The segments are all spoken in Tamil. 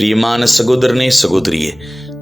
பிரியமான சகோதரனே சகோதரியே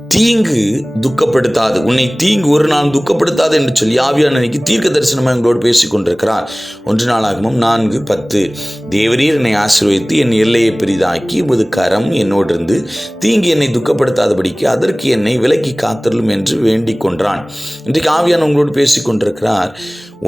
தீங்கு துக்கப்படுத்தாது. உன்னை தீங்கு ஒரு நாள் துக்கப்படுத்தாது என்று சொல்லி ஆவியான அன்னைக்கு தீர்க்க தரிசனமாக எங்களோடு பேசிக் கொண்டிருக்கிறார். ஒன்று நாளாகமும் நான்கு பத்து. தேவரீர் என்னை ஆசீர்வதித்து என் எல்லையை பெரிதாக்கி உமது கரம் என்னோடு இருந்து தீங்கு என்னை துக்கப்படுத்தாதபடிக்கு அதற்கு என்னை விலக்கி காத்தருளும் என்று வேண்டிக் கொன்றான் இன்றைக்கு ஆவியான உங்களோடு பேசிக் கொண்டிருக்கிறார்.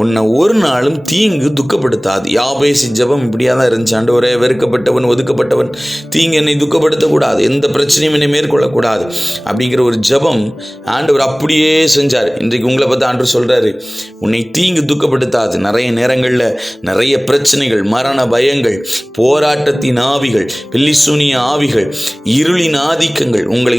உன்னை ஒரு நாளும் தீங்கு துக்கப்படுத்தாது. யாபேசி ஜெபம் இப்படியாக தான் இருந்துச்சு. ஆண்டவரே வெறுக்கப்பட்டவன் ஒதுக்கப்பட்டவன் தீங்கு என்னை துக்கப்படுத்தக்கூடாது. எந்த பிரச்சனையும் என்னை மேற்கொள்ளக்கூடாது. அப்படிங்கிற ஒரு ஜெபம் ஆண்டவர் அப்படியே செஞ்சார். இன்றைக்கு உங்களை பார்த்து ஆண்டவர் சொல்கிறாரு உன்னை தீங்கு துக்கப்படுத்தாது. நிறைய நேரங்களில் நிறைய பிரச்சனைகள் மரண பயங்கள் போராட்டத்தின் ஆவிகள் பில்லிசூனிய ஆவிகள் இருளின் ஆதிக்கங்கள் உங்களை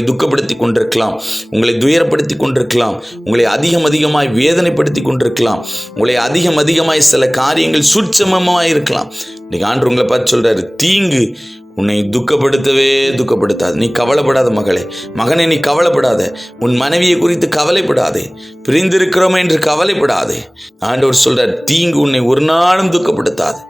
துக்கப்படுத்தி கொண்டிருக்கலாம். உங்களை துயரப்படுத்தி கொண்டிருக்கலாம். உங்களை அதிகம் அதிகமாய் வேதனைப்படுத்தி கொண்டிருக்கலாம். உங்களை அதிகம் அதிகமாய் சில காரியங்கள் சூட்சமமாய் இருக்கலாம். இன்னைக்கு ஆண்டு உங்களை பார்த்து சொல்றாரு தீங்கு உன்னை துக்கப்படுத்தவே துக்கப்படுத்தாது. நீ கவலைப்படாத மகளே. மகனை நீ கவலைப்படாத. உன் மனைவியை குறித்து கவலைப்படாதே. பிரிந்திருக்கிறோமே என்று கவலைப்படாதே. ஆண்டவர் சொல்றார் தீங்கு உன்னை ஒரு நாளும் துக்கப்படுத்தாது.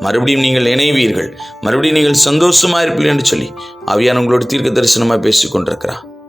மறுபடியும் நீங்கள் இணைவீர்கள். மறுபடியும் நீங்கள் சந்தோஷமா இருப்பீர்கள் என்று சொல்லி அவியான் உங்களோட தீர்க்க தரிசனமாக பேசிக்கொண்டிருக்கிறான்